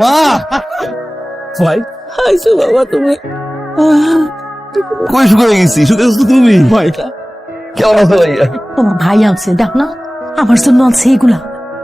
মা! ভাই। আইসো বাবা তুমি। কই শুকিয়ে গেছি? শুকিয়ে গেছো তুমি? ভাই। কেমন আছো ভাইয়া? তোমার ভাই আনছে দেখ না। আমার জন্য আনছে এগুলা।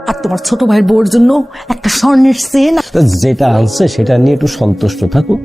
আর তোমার ছোট ভাইয়ের বউর জন্য একটা স্বর্ণের চেন যেটা আনছে সেটা নিয়ে একটু সন্তুষ্ট থাকো।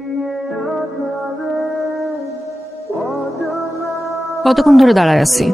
কতক্ষণ ধরে দাঁড়ায় আছি?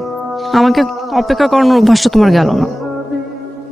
আমাকে অপেক্ষা করানোর অভ্যাসটা তোমার গেল না।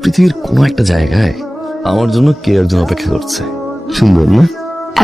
পৃথিবীর কোনো একটা জায়গায় আমার জন্য কে একজন অপেক্ষা করছে? সুন্দর না?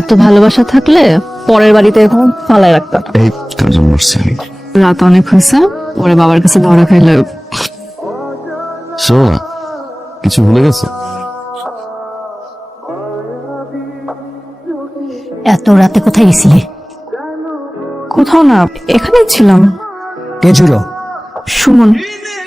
এত ভালোবাসা থাকলে পরের বাড়িতে এখন পালায় রাখতাম এই কার জন্য আসছি? আমি রাত অনেক হয়েছে পরে বাবার কাছে ধরা খাইলে শোনো না কিছু ভুলে গেছো? এত রাতে কোথায় গেছিলে? কোথাও না এখানেই ছিলাম। কে ছিল সুমন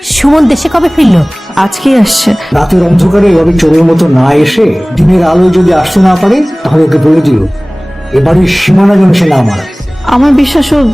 সুমন দেশে কবে ফিরলো? আজকেই আসছে। রাতের অন্ধকারে এভাবে চোরের মতো না এসে দিনের আলোয় যদি আসতে না পারে তাহলে ওকে বলে দিও। এবারের সীমানা যেন সে না মারে। আমার বিশ্বাসও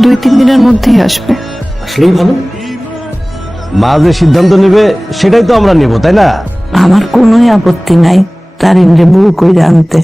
দুই তিন দিনের মধ্যেই আসবে। আসলেই ভালো। মা যে সিদ্ধান্ত নেবে সেটাই তো আমরা নেব তাই না? আমার কোনোই আপত্তি নাই তার ইন্দ্রে বউ করে আনতে।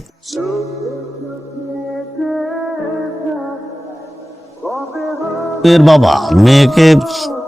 এর বাবা মেয়েকে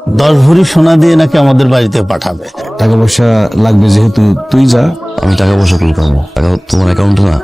দশ ভরি সোনা দিয়ে নাকি আমাদের বাড়িতে পাঠাবে? টাকা পয়সা লাগবে যেহেতু তুই যা আমি টাকা পয়সা করে পাবো। টাকা তোমার অ্যাকাউন্ট না?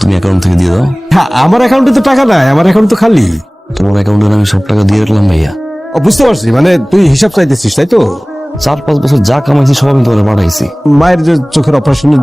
তুমি অ্যাকাউন্ট থেকে দিয়ে দাও। হ্যাঁ আমার অ্যাকাউন্টে তো টাকা নাই আমার অ্যাকাউন্ট তো খালি। তোমার অ্যাকাউন্টে আমি সব টাকা দিয়ে রাখলাম ভাইয়া। ও, বুঝতে পারছি মানে তুই হিসাব চাইতেছিস তাই তো? চার পাঁচ বছর যা কামাইছি সব আমি তোমার পাঠাইছি। মায়ের যে চোখের অপারেশনে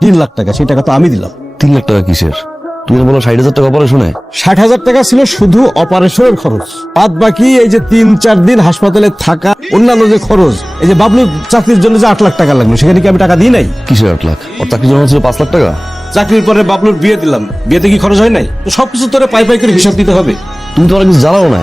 তিন লাখ টাকা সেই টাকা তো আমি দিলাম। তিন লাখ টাকা কিসের? তুমি বলো ষাট হাজার টাকা পরে শুনে ষাট হাজার টাকা ছিল শুধু অপারেশনের খরচ। বাদ বাকি এই যে তিন চার দিন হাসপাতালে থাকা অন্যান্য যে খরচ এই যে বাবলু চাকরির জন্য যে আট লাখ টাকা লাগল সেখানে কি আমি টাকা দিই নাই? কিসের আট লাখ? ওর চাকরির জন্য ছিল পাঁচ লাখ টাকা। চাকরির পরে বাবলুর বিয়ে দিলাম। বিয়েতে কি খরচ হয় নাই? তো সবকিছু তোরে পাই পাই করে হিসাব দিতে হবে। তুমি তো আর কিছু জানাও না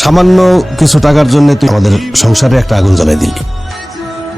সামান্য কিছু টাকার জন্য তুই আমাদের সংসারে একটা আগুন জ্বালাই দিলি।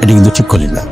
এটা কিন্তু ঠিক করলি না।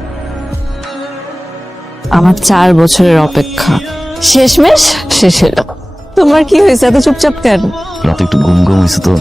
আমার চার বছরের অপেক্ষা। শেষমেশ শেষ হলো। তোমার কি হয়েছে এত চুপচাপ কেন? রাতে একটু ঘুম ঘুম হয়েছে তো।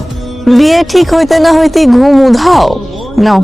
বিয়ে ঠিক হইতে না হইতে ঘুম উধাও। নাও।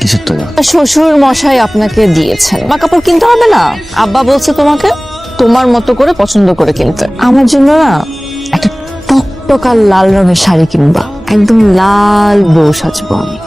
কিসের টাকা শ্বশুর মশাই আপনাকে দিয়েছেন। মা কাপড় কিনতে হবে না। আব্বা বলছে তোমাকে তোমার মতো করে পছন্দ করে কিনতে। আমার জন্য না একটা টকটকা লাল রঙের শাড়ি কিনবা। একদম লাল বউ সাজবো আমি।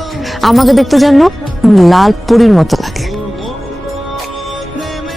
আমাকে দেখতে জানো লাল পরীর মতো লাগে।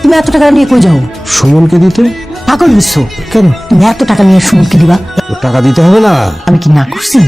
তুমি এত টাকা নিয়ে কই যাও? সুমনকে দিতে? পাগল হইছো। কেন? তুমি এত টাকা নিয়ে সুমনকে দিবা? ও টাকা দিতে হবে না। আমি কি না করছি?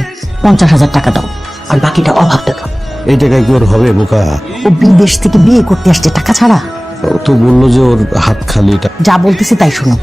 পঞ্চাশ হাজার টাকা দাও আর বাকিটা অভাব টাকা এই টাকায় কি ওর হবে বোকা? ও বিদেশ থেকে বিয়ে করতে আসছে টাকা ছাড়া। ও তো বলল যে ওর হাত খালি টা- যা বলতেছি তাই শোনো।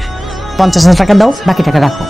পঞ্চাশ হাজার টাকা দাও বাকি টাকা রাখো।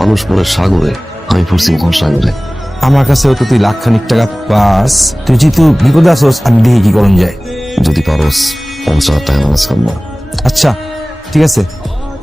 মানুষ পরে সাগরে আমি পড়ছি কোন সাগরে। আমার কাছেও তো তুই লাখ খানিক টাকা পাস। তুই যেহেতু বিপদে আসোস আমি দেখি কি করণ যায়। যদি পারোস পঞ্চাশ হাজার টাকা করব আচ্ছা ঠিক আছে।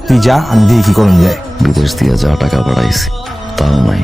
তুই যা আমি দেখি কি করণ যায়। বিদেশ দিয়ে যা টাকা পাঠাইছি তাও নাই।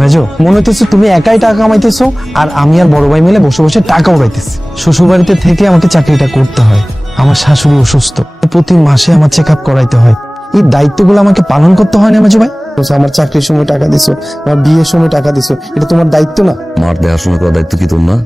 মেজো মনে হইতেছে তুমি একাই টাকা কামাইতেছো আর আমি আর বড় ভাই মিলে বসে বসে টাকা উড়াইতেছি শ্বশুর বাড়িতে থেকে আমাকে চাকরিটা করতে হয়। আমার শাশুড়ি অসুস্থ। প্রতি মাসে আমার চেক আপ করাইতে হয়। এই দায়িত্বগুলো আমাকে পালন করতে হয় না মেজো ভাই? আমার চাকরির সময় টাকা দিছো আমার বিয়ের সময় টাকা দিছো এটা তোমার দায়িত্ব না? মার দেখাশোনা করার দায়িত্ব কি না?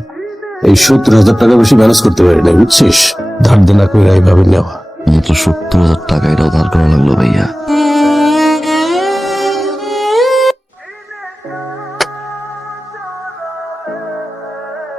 এই সত্তর হাজার টাকা বেশি ম্যানেজ করতে পারি না বুঝছিস? ধার দেনা করে এইভাবে নেওয়া। মাত্র সত্তর হাজার টাকা এটাও ধার করা লাগল ভাইয়া।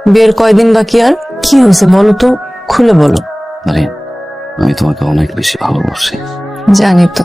বিয়ের কয়দিন বাকি আর? কি হয়েছে বলো তো? খুলে বলো। আরে আমি তোমাকে অনেক বেশি ভালোবাসি। জানি তো।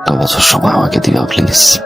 একটা বছর সময় আমাকে দিবা প্লিজ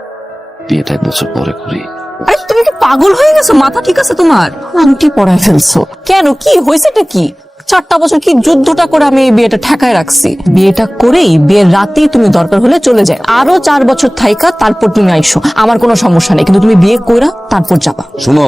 বিয়েটা এক বছর পরে করি। আরে তুমি কি পাগল হয়ে গেছো? মাথা ঠিক আছে তোমার? আংটি পরায় ফেলছো। কেন? কি? হয়েছেটা কি? চারটা বছর কি যুদ্ধটা করে আমি এই বিয়েটা ঠেকায় রাখছি। বিয়েটা করেই বিয়ের রাতেই তুমি দরকার হলে চলে যায়। আরও চার বছর থাইকা তারপর তুমি আইসো। আমার কোনো সমস্যা নেই কিন্তু তুমি বিয়ে করা তারপর যাবা। শুনো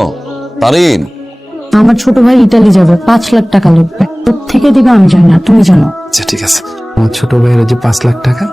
তারিন। আমার ছোট ভাই ইতালি যাবে পাঁচ লাখ টাকা লাগবে থেকে দিবে আমি জানি না তুমি জানো। আচ্ছা ঠিক আছে। আমার ছোট ভাইয়ের যে পাঁচ লাখ টাকা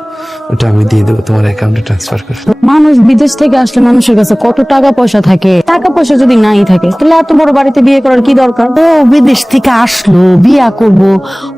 ওটা আমি দিয়ে দেবো তোমার অ্যাকাউন্টে ট্রান্সফার করে। মানুষ বিদেশ থেকে আসলে মানুষের কাছে কত টাকা পয়সা থাকে? টাকা পয়সা যদি নাই থাকে তাহলে এত বড় বাড়িতে বিয়ে করার কি দরকার? ও বিদেশ থেকে আসলো বিয়া করব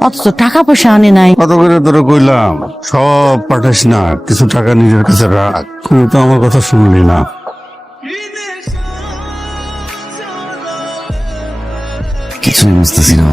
অথচ টাকা পয়সা আনে নাই। কত করে তোরা কইলাম? সব পাঠাস না কিছু টাকা নিজের কাছে রাখ। তুই তো আমার কথা শুনলি না। কিছুই বুঝতেছি না।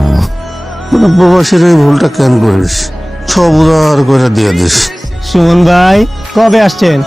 মানে প্রবাসীর এই ভুলটা কেন করিস? সব উদার করে দিয়ে দিস। সুমন ভাই কবে আসছেন?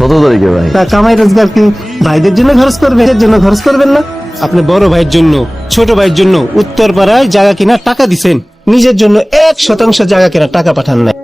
কত তারিখে ভাই? তা কামাই রোজগার কি ভাইদের জন্য খরচ করবেন এর জন্য খরচ করবেন না? আপনি বড় ভাইয়ের জন্য ছোট ভাইয়ের জন্য উত্তর পাড়ায় জায়গা কিনা টাকা দিছেন। নিজের জন্য এক শতাংশ জায়গা কেনা টাকা পাঠান নাই।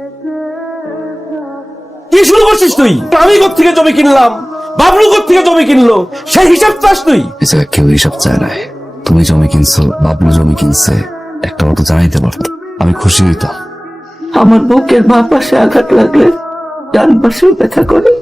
কি শুরু করছিস তুই? আমি কোথ থেকে জমি কিনলাম? বাবলু থেকে জমি কিনলো? সেই হিসাব চাস তুই? জায়গায় কেউ হিসাব চায় নাই তুমি জমি কিনছো বাবলু জমি কিনছে একটা মতো জানাইতে পারতো। আমি খুশি হইতাম। আমার বুকের বা পাশে আঘাত লাগলে ডান পাশে ব্যথা করে।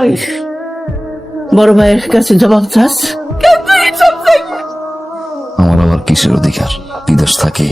আইস, বড় ভাইয়ের কাছে জবাব চাস। আমার আবার কিসের অধিকার? বিদেশ থাকে,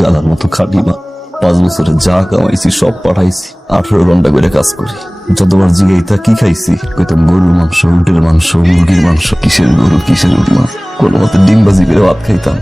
গালার মতো খাটি মা। পাঁচ বছরে যা কামাইছি, সব পাঠাইছি। আঠারো ঘণ্টা করে কাজ করি। যতবার জিগাইতা কি খাইছি? কইতাম গরুর মাংস, উটের মাংস, মুরগির মাংস, কিসের গরু, কিসের উট মা? কোনো মতে ডিম বাজি করে ভাত খাইতাম।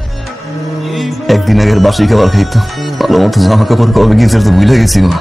একদিন আগের বাসি খাবার খাইতাম। ভালো মতো জামা কাপড় কবে গিয়েছে তো ভুলে গেছি মা।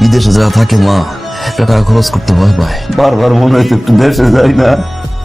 বিদেশে যা থাকে মা, একটা টাকা খরচ করতে ভয় পায়। বারবার মনে হয়তো একটু দেশে যাই না।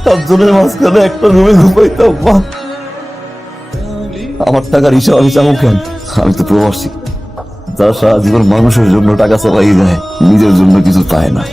চারজনের মাঝখানে একটা রুমে ঘুমাইতাম, মা। আমার টাকার হিসাব আমি চাবো কেন? আমি তো প্রবাসী। যারা সারা জীবন মানুষের জন্য টাকা চালাই দেয়, নিজের জন্য কিছু পায় না।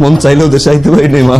মন চাইলেও দেশে আইতে পারি নাই, মা।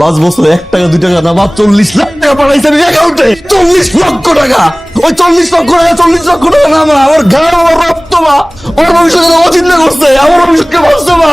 পাঁচ বছর এক টাকা দুই টাকা না মা চল্লিশ লাখ টাকা পাঠাইছে আমি অ্যাকাউন্টে চল্লিশ লক্ষ টাকা। ওই চল্লিশ লক্ষ টাকা চল্লিশ লক্ষ টাকা না মা আমার ঘাড় আমার রক্ত মা। আমার ভবিষ্যৎ অচিন্তা করছে আমার ভবিষ্যৎকে ভাবছে মা।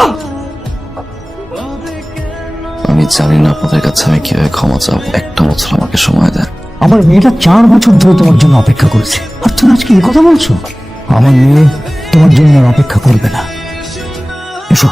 আমি জানি না আপনাদের কাছে আমি কীভাবে ক্ষমা চাবো। একটা বছর আমাকে সময় দেন। আমার মেয়েটা চার বছর ধরে তোমার জন্য অপেক্ষা করেছে। আর তুমি আজকে এই কথা বলছো? আমার মেয়ে তোমার জন্য আর অপেক্ষা করবে না। এসো।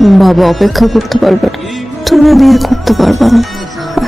বাবা অপেক্ষা করতে পারবে না। তুমি বিয়ে করতে পারবে না।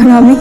আর আমি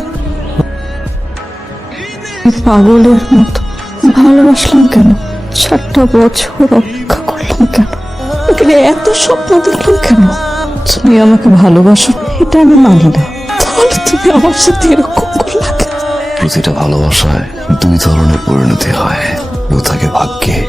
পাগলের মতো ভালোবাসলাম কেন? চারটা বছর অপেক্ষা করলাম কেন? এখানে এত স্বপ্ন দেখলাম কেন? তুমি আমাকে ভালোবাসো, এটা আমি মানি না। তাহলে তুমি আমার সাথে এরকম করলা? প্রতিটা ভালোবাসায় দুই ধরনের পরিণতি হয়। কেউ থাকে ভাগ্যে,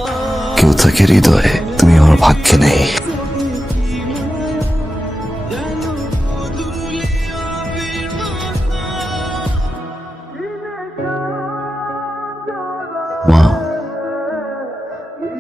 কেউ থাকে হৃদয়ে। তুমি আমার ভাগ্যে নেই।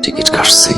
টিকিট কাটছি।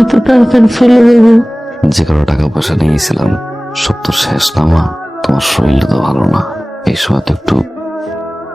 এত তাড়াতাড়ি চলে যাব যে কারও টাকা পয়সা নিয়েছিলাম সব তো শেষ না মা। তোমার শরীর তো ভালো না। এই সময় তো একটু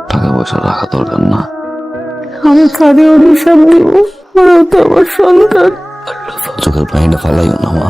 টাকা পয়সা রাখা দরকার না। আমি কারে অভিশাপ দিব ওরাও তো আমার সন্তান। চোখের পানিটা ফালাইও না মা।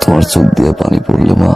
তোমার চোখ দিয়ে পানি পড়লে মা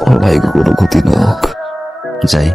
ওর ভাই কোনো ক্ষতি না হোক। যাই।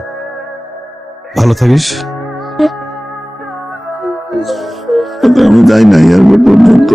ভালো থাকিস। আমি যাই না আর পর্যন্ত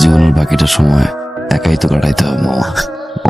জীবনের বাকিটা সময় একাই তো কাটাইতে হবে মামা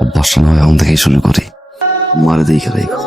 অভ্যাসটা নয় এখন থেকেই শুরু করি। মারে দেখে রেখো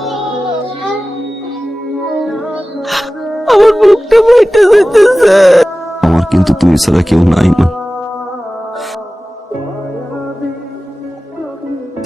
আমার বুকটা বইতে যেতেছে আমার কিন্তু তুমি ছাড়া কেউ নাই না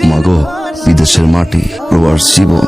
মাগো বিদেশের মাটি প্রবাস জীবন।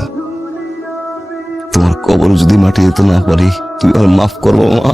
তোমার কবর যদি মাটি দিতে না পারি তুই আর মাফ করব মা।